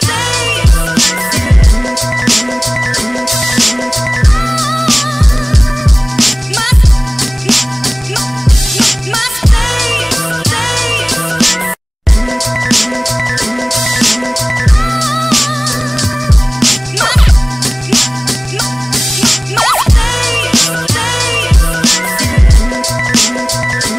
Tem